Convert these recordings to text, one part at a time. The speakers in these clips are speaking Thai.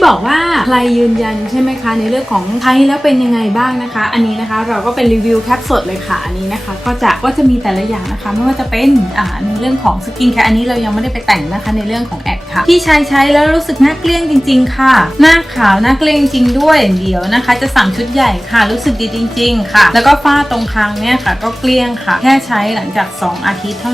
ที่บอกว่าใครยืนยันใช่ไหมคะในเรื่องของใช้แล้วเป็นยังไงบ้างนะคะ อันนี้นะคะเราก็เป็นรีวิวแคปสดเลยค่ะอันนี้นะคะ ก็จะก็จะมีแต่ละอย่างนะคะ ไม่ว่าจะเป็นอ่าในเรื่องของสกินแคร์อันนี้เรายังไม่ได้ไปแต่งนะคะในเรื่องของแอดค่ะ ที่ใช้ใช้แล้วรู้สึกหน้าเกลี้ยงจริง ๆ ค่ะ หน้าขาวหน้าเกลี้ยงจริงด้วยเดี๋ยวนะคะ จะสั่งชุดใหญ่ค่ะ รู้สึกดีจริง ๆ ค่ะ แล้วก็ฝ้าตรงคางเนี่ยค่ะ ก็เกลี้ยงค่ะ แค่ใช้หลังจาก 2 อาทิตย์เท่า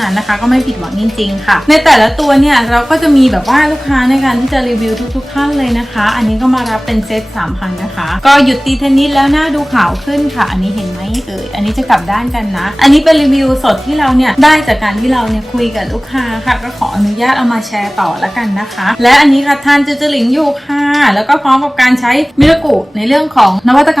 นั้นนะคะ ก็ไม่ผิดหวังจริง ๆ ค่ะ ในแต่ละตัวเนี่ยเราก็จะมีแบบว่าลูกค้าในการที่จะรีวิวทุก ๆ ท่านเลยนะคะ อันนี้ก็มารับเป็นเซต3,000นะคะ ก็หยุดตีเทนนิสแล้วหน้าดูขาวขึ้นค่ะ อันนี้เห็นไหมเอ่ยอันนี้จะกลับด้านกันนะ อันนี้เป็นรีวิวสดที่เราเนี่ยได้จากการที่เราเนี่ยคุยกับลูกค้าค่ะ ก็ขออนุญาตเอามาแชร์ต่อละกันนะคะ และอันนี้ค่ะทานจืจือหลิงอยู่ค่ะ แล้วก็พร้อมกับการใช้มิรากุในเรื่องของนวัตกร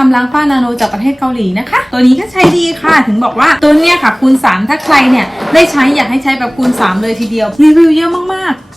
รมล้างฝ้านาโนจากประเทศเกาหลีนะคะ ตัวนี้ก็ใช้ดีค่ะ ถึงบอกว่าตัวเนี้ยค่ะคูณ3ถ้าใครเนี่ยได้ใช้อยากให้ใช้แบบคูณ3เลยทีเดียวรีวิวเยอะมากๆ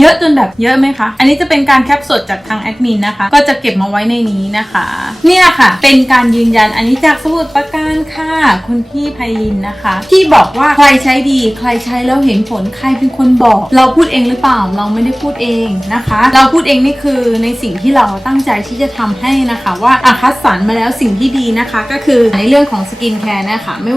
เยอะจนแบบเยอะไหมคะ อันนี้จะเป็นการแคปสดจากทางแอดมินนะคะ ก็จะเก็บมาไว้ในนี้นะคะ เนี่ยค่ะ เป็นการยืนยันอันนี้จากสมุดประการค่ะ คุณพี่ไพลินนะคะ ที่บอกว่าใครใช้ดีใครใช้แล้วเห็นผลใครเป็นคนบอก เราพูดเองหรือเปล่าเราไม่ได้พูดเองนะคะ เราพูดเองนี่คือในสิ่งที่เราตั้งใจที่จะทำให้นะคะว่าอาคัดสรรมาแล้วสิ่งที่ดีนะคะ ก็คือในเรื่องของสกินแคร์นะคะไม่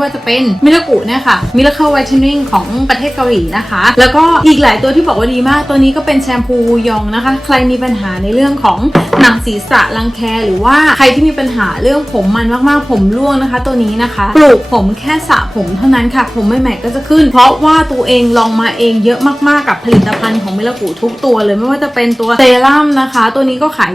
ว่าจะเป็นมิลกุนี่ยค่ะมิลเคิลไวท์เทนนิ่งของประเทศเกาหลีนะคะ แล้วก็อีกหลายตัวที่บอกว่าดีมากตัวนี้ก็เป็นแชมพูยองนะคะ ใครมีปัญหาในเรื่องของหนังศีรษะรังแคหรือว่าใครที่มีปัญหาเรื่องผมมันมากๆผมร่วงนะคะ ตัวนี้นะคะปลูกผมแค่สระผมเท่านั้นค่ะ ผมใหม่ๆก็จะขึ้น เพราะว่าตัวเองลองมาเองเยอะมากๆกับผลิตภัณฑ์ของมิลกุทุกตัวเลยไม่ว่าจะเป็นตัวเซรั่มนะคะ ตัวนี้ก็ขาย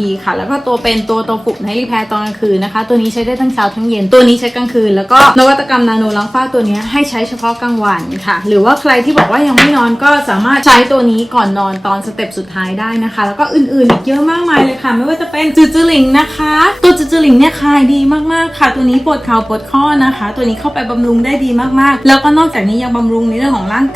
ดีค่ะ แล้วก็ตัวเป็นตัวตัวปุกในรีแพร์ตอนกลางคืนนะคะ ตัวนี้ใช้ได้ทั้งเช้าทั้งเย็นตัวนี้ใช้กลางคืน แล้วก็นวัตกรรมนาโนล้างฝ้าตัวนี้ให้ใช้เฉพาะกลางวันค่ะ หรือว่าใครที่บอกว่ายังไม่นอนก็สามารถใช้ตัวนี้ก่อนนอนตอนสเต็ปสุดท้ายได้นะคะ แล้วก็อื่นๆอีกเยอะมากมายเลยค่ะ ไม่ว่าจะเป็นจือจือหลิงนะคะ ตัวจือจือหลิงเนี่ยขายดีมากๆค่ะ ตัวนี้ปวดเข่าปวดข้อนะคะ ตัวนี้เข้าไปบำรุงได้ดีมากๆ แล้วก็นอกจากนี้ยังบำรุงในเรื่องของร่าง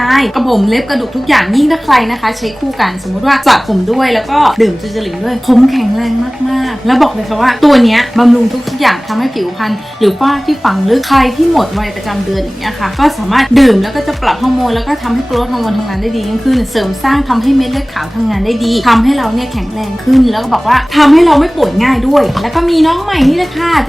กาย กระผมเล็บกระดูกทุกอย่างยิ่งถ้าใครนะคะ ใช้คู่กันสมมุติว่าสระผมด้วยแล้วก็ดื่มจือจือหลิงด้วยผมแข็งแรงมากๆ แล้วบอกเลยค่ะว่าตัวเนี้ยบำรุงทุกๆอย่างทำให้ผิวพรรณหรือฝ้าที่ฝังหรือใครที่หมดวัยประจำเดือนอย่างเงี้ยค่ะ ก็สามารถดื่มแล้วก็จะปรับฮอร์โมนแล้วก็ทำให้โกรทฮอร์โมนทำงานได้ดียิ่งขึ้น เสริมสร้างทำให้เม็ดเลือดขาวทำงานได้ดีทำให้เราเนี่ยแข็งแรงขึ้นแล้วก็บอกว่าทำให้เราไม่ป่วยง่ายด้วย แล้วก็มีน้องใหม่นี่แหละค่ะแ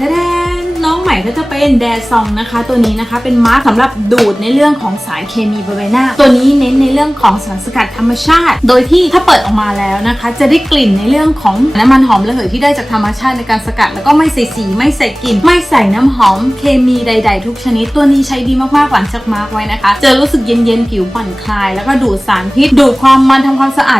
ท้ น้องใหม่ก็จะเป็นแดซองนะคะ ตัวนี้นะคะเป็นมาร์คสำหรับดูดในเรื่องของสารเคมีบริเวณหน้า ตัวนี้เน้นในเรื่องของสารสกัดธรรมชาติ โดยที่ถ้าเปิดออกมาแล้วนะคะ จะได้กลิ่นในเรื่องของน้ำมันหอมระเหยที่ได้จากธรรมชาติในการสกัด แล้วก็ไม่ใส่สีไม่ใส่กลิ่น ไม่ใส่น้ำหอมเคมีใด ๆ ทุกชนิด ตัวนี้ใช้ดีมากๆหวานชักมาร์กไว้นะคะจะรู้สึกเย็นๆผิวผ่อนคลาย แล้วก็ดูดสารพิษดูดความมันทำความสะอา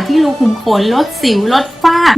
ดที่รูขุมขนลดสิวลด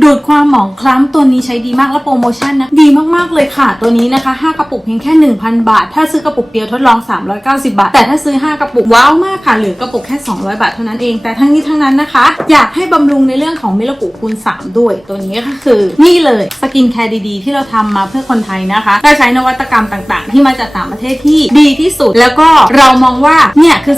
ดูดความหมองคล้ำตัวนี้ใช้ดีมากและโปรโมชั่นนะดีมากๆเลยค่ะ ตัวนี้นะคะ 5 กระปุกเพียงแค่ 1,000 บาท ถ้าซื้อกระปุกเดียวทดลอง 390 บาท แต่ถ้าซื้อ 5 กระปุกว้าวมากค่ะเหลือกระปุกแค่ 200 บาทเท่านั้นเอง แต่ทั้งนี้ทั้งนั้นนะคะ อยากให้บำรุงในเรื่องของมิลกุคูณ3 ด้วย ตัวนี้ก็คือนี่เลยสกินแคร์ดีๆ ที่เราทำมาเพื่อคนไทยนะคะก็ใช้นวัตกรรมต่างๆ ที่มาจากต่างประเทศที่ดีที่สุด แล้วก็เรามองว่าเนี่ยคือ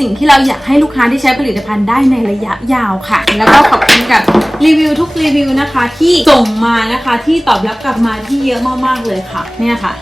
สิ่งที่เราอยากให้ลูกค้าที่ใช้ผลิตภัณฑ์ได้ในระยะยาวค่ะ แล้วก็ขอบคุณกับรีวิวทุกรีวิวนะคะที่ส่งมานะคะที่ตอบรับกลับมาที่เยอะมากๆเลยค่ะเนี่ยค่ะ